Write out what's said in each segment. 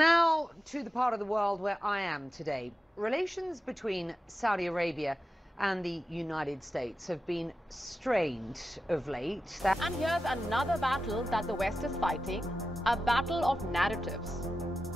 now to the part of the world where I am today. Relations between Saudi Arabia and the United States have been strained of late. And here's another battle that the West is fighting a battle of narratives,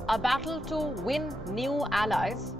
a battle to win new allies,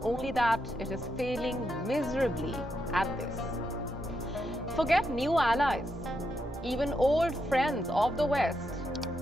only that it is failing miserably at this. Forget new allies, even old friends of the West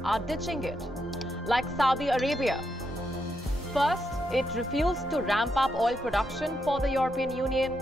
are ditching it like Saudi Arabia. First, it refused to ramp up oil production for the European Union.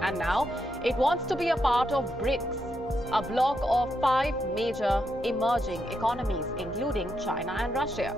And now, it wants to be a part of BRICS, a bloc of five major emerging economies, including China and Russia.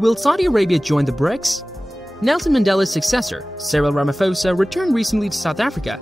Will Saudi Arabia join the BRICS? Nelson Mandela's successor, Cyril Ramaphosa, returned recently to South Africa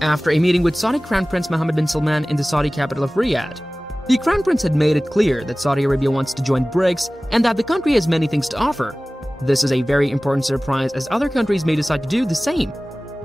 after a meeting with Saudi Crown Prince Mohammed bin Salman in the Saudi capital of Riyadh. The Crown Prince had made it clear that Saudi Arabia wants to join BRICS and that the country has many things to offer. This is a very important surprise as other countries may decide to do the same.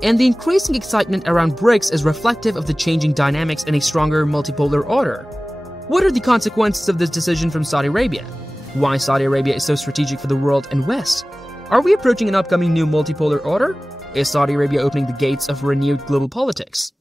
And the increasing excitement around BRICS is reflective of the changing dynamics in a stronger multipolar order. What are the consequences of this decision from Saudi Arabia? Why Saudi Arabia is so strategic for the world and West? Are we approaching an upcoming new multipolar order? Is Saudi Arabia opening the gates of renewed global politics?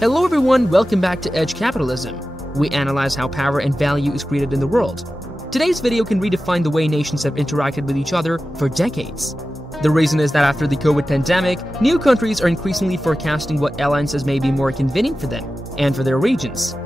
Hello everyone, welcome back to Edge Capitalism. We analyze how power and value is created in the world. Today's video can redefine the way nations have interacted with each other for decades. The reason is that after the COVID pandemic, new countries are increasingly forecasting what alliances may be more convenient for them and for their regions.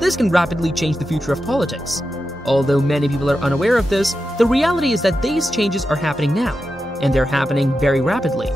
This can rapidly change the future of politics. Although many people are unaware of this, the reality is that these changes are happening now, and they're happening very rapidly.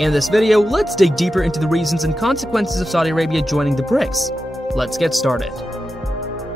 In this video, let's dig deeper into the reasons and consequences of Saudi Arabia joining the BRICS. Let's get started.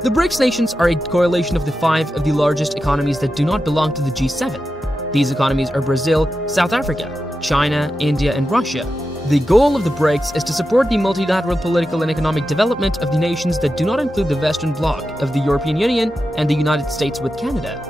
The BRICS nations are a coalition of the five of the largest economies that do not belong to the G7. These economies are Brazil, South Africa, China, India, and Russia. The goal of the BRICS is to support the multilateral political and economic development of the nations that do not include the Western Bloc of the European Union and the United States with Canada.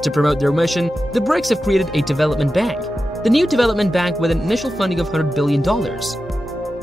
To promote their mission, the BRICS have created a development bank, the new development bank with an initial funding of $100 billion.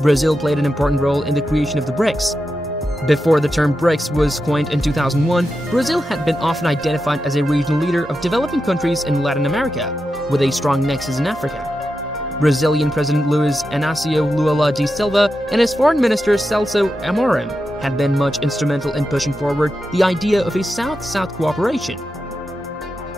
Brazil played an important role in the creation of the BRICS. Before the term BRICS was coined in 2001, Brazil had been often identified as a regional leader of developing countries in Latin America, with a strong nexus in Africa. Brazilian President Luiz Inácio Lula da Silva and his foreign minister Celso Amorim had been much instrumental in pushing forward the idea of a South-South cooperation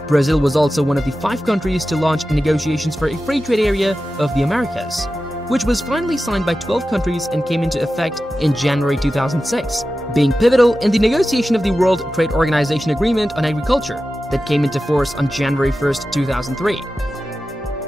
Brazil was also one of the five countries to launch negotiations for a free trade area of the Americas, which was finally signed by 12 countries and came into effect in January 2006, being pivotal in the negotiation of the World Trade Organization Agreement on Agriculture that came into force on January 1, 2003.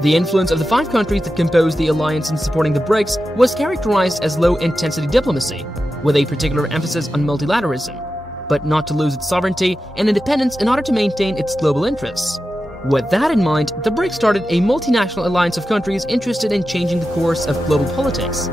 The influence of the five countries that composed the alliance in supporting the BRICS was characterized as low intensity diplomacy, with a particular emphasis on multilateralism but not to lose its sovereignty and independence in order to maintain its global interests. With that in mind, the BRICS started a multinational alliance of countries interested in changing the course of global politics.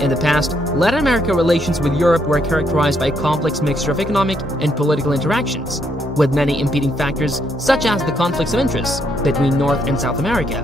In the past, Latin America relations with Europe were characterized by a complex mixture of economic and political interactions, with many impeding factors such as the conflicts of interest between North and South America.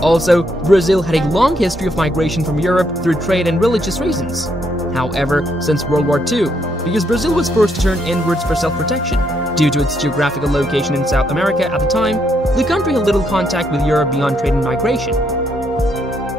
Also, Brazil had a long history of migration from Europe through trade and religious reasons. However, since World War II, because Brazil was forced to turn inwards for self-protection, due to its geographical location in South America at the time, the country had little contact with Europe beyond trade and migration.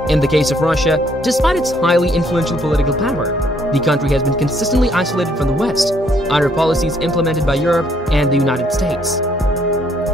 In the case of Russia, despite its highly influential political power, the country has been consistently isolated from the West, under policies implemented by Europe and the United States.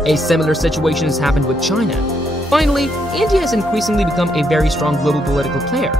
A similar situation has happened with China. Finally, India has increasingly become a very strong global political player,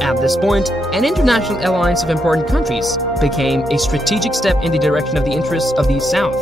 at this point, an international alliance of important countries became a strategic step in the direction of the interests of the South.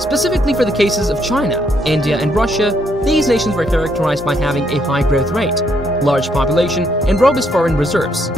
Specifically for the cases of China, India, and Russia, these nations were characterized by having a high growth rate, large population, and robust foreign reserves.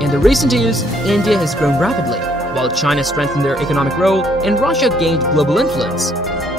In the recent years, India has grown rapidly, while China strengthened their economic role and Russia gained global influence.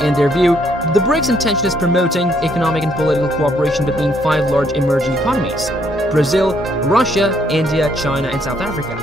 In their view, the BRICS' intention is promoting economic and political cooperation between five large emerging economies, Brazil, Russia, India, China, and South Africa.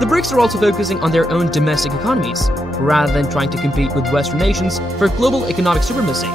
The BRICS are also focusing on their own domestic economies, rather than trying to compete with Western nations for global economic supremacy.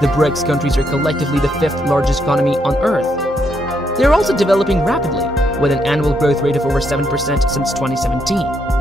The BRICS countries are collectively the fifth largest economy on Earth. They are also developing rapidly, with an annual growth rate of over 7% since 2017.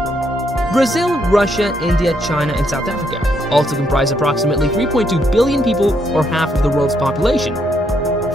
Brazil, Russia, India, China, and South Africa also comprise approximately 3.2 billion people, or half of the world's population.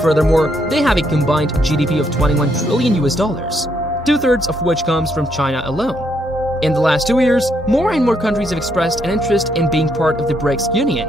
Furthermore, they have a combined GDP of 21 trillion US dollars, two thirds of which comes from China alone. In the last two years, more and more countries have expressed an interest in being part of the BRICS Union.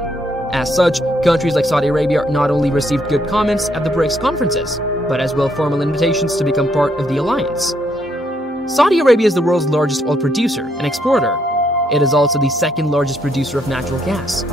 As such, countries like Saudi Arabia not only received good comments at the BRICS conferences, but as well formal invitations to become part of the alliance. Saudi Arabia is the world's largest oil producer and exporter. It is also the second largest producer of natural gas.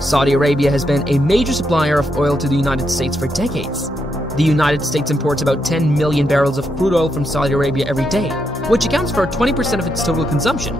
Saudi Arabia has been a major supplier of oil to the United States for decades. The United States imports about 10 million barrels of crude oil from Saudi Arabia every day, which accounts for 20% of its total consumption.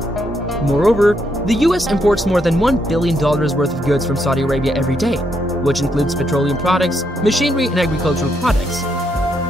Moreover, the US imports more than $1 billion worth of goods from Saudi Arabia every day, which includes petroleum products, machinery, and agricultural products.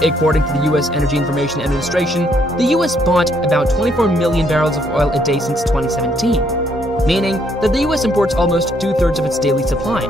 According to the U.S. Energy Information Administration, the U.S. bought about 24 million barrels of oil a day since 2017, meaning that the U.S. imports almost two thirds of its daily supply.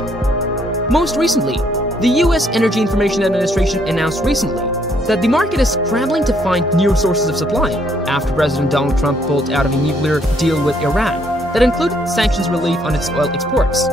Most recently, the U.S. Energy Information Administration announced recently that the market is scrambling to find new sources of supply after President Donald Trump pulled out of a nuclear deal with Iran that included sanctions relief on its oil exports.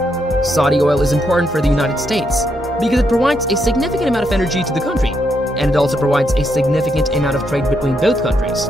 Saudi oil is important for the United States because it provides a significant amount of energy to the country and it also provides a significant amount of trade between both countries.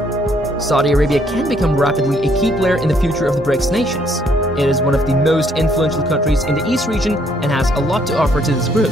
Saudi Arabia can become rapidly a key player in the future of the BRICS nations. It is one of the most influential countries in the East region and has a lot to offer to this group.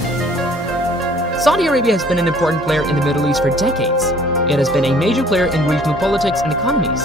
Saudi Arabia has been an important player in the Middle East for decades. It has been a major player in regional politics and economies,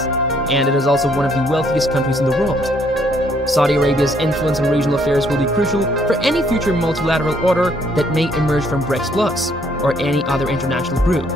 and it is also one of the wealthiest countries in the world. Saudi Arabia's influence in regional affairs will be crucial for any future multilateral order that may emerge from BRICS Plus or any other international group.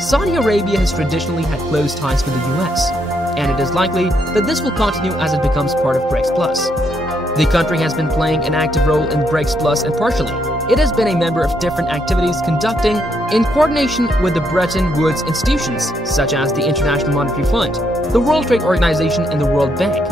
Saudi Arabia has traditionally had close ties with the US, and it is likely that this will continue as it becomes part of BRICS Plus. The country has been playing an active role in BRICS Plus and partially, it has been a member of different activities conducting in coordination with the Bretton Woods institutions, such as the International Monetary Fund, the World Trade Organization, and the World Bank.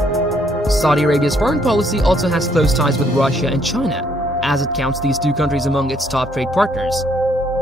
Saudi Arabia's foreign policy also has close ties with Russia and China, as it counts these two countries among its top trade partners.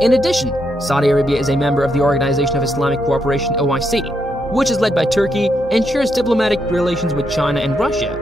In addition, Saudi Arabia is a member of the Organization of Islamic Cooperation OIC, which is led by Turkey and shares diplomatic relations with China and Russia.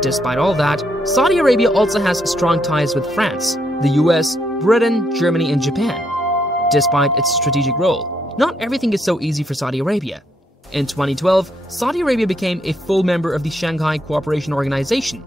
Despite all that, Saudi Arabia also has strong ties with France, the US, Britain, Germany, and Japan. Despite its strategic role, not everything is so easy for Saudi Arabia. In 2012, Saudi Arabia became a full member of the Shanghai Cooperation Organization.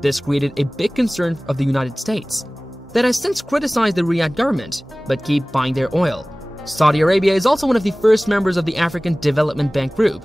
This created a big concern of the United States that has since criticized the Riyadh government, but keep buying their oil. Saudi Arabia is also one of the first members of the African Development Bank Group.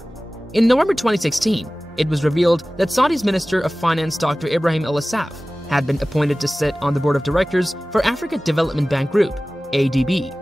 In November 2016, it was revealed that Saudi's Minister of Finance Dr. Ibrahim Al-Assaf had been appointed to sit on the board of directors for Africa Development Bank Group, ADB.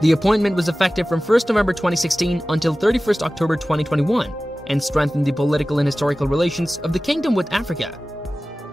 The appointment was effective from 1st November 2016 until 31st October 2021 and strengthened the political and historical relations of the kingdom with Africa.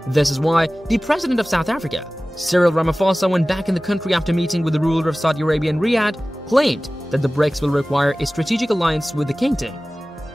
This is why the president of South Africa, Cyril Ramaphosa, when back in the country after meeting with the ruler of Saudi Arabia in Riyadh, claimed that the BRICS will require a strategic alliance with the kingdom.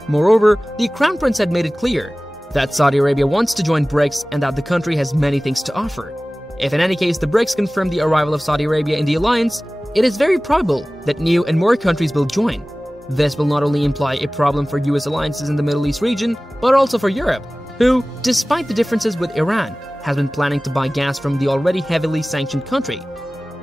Moreover, the Crown Prince had made it clear that Saudi Arabia wants to join BRICS and that the country has many things to offer. If in any case the BRICS confirm the arrival of Saudi Arabia in the alliance, it is very probable that new and more countries will join. This will not only imply a problem for US alliances in the Middle East region, but also for Europe, who, despite the differences with Iran, has been planning to buy gas from the already heavily sanctioned country.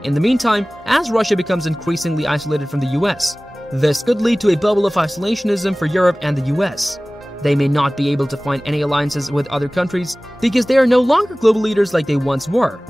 In the meantime, as Russia becomes increasingly isolated from the US, this could lead to a bubble of isolationism for Europe and the US. They may not be able to find any alliances with other countries because they are no longer global leaders like they once were.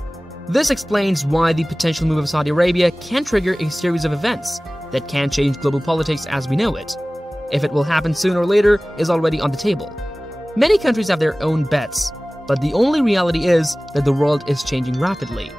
This explains why the potential move of Saudi Arabia can trigger a series of events that can change global politics as we know it. If it will happen sooner or later is already on the table. Many countries have their own bets, but the only reality is that the world is changing rapidly.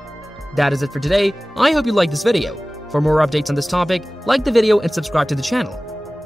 That is it for today. I hope you liked this video. For more updates on this topic, like the video and subscribe to the channel.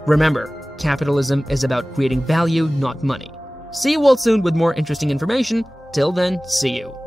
Remember, capitalism is about creating value, not money. See you all soon with more interesting information. Till then, see you.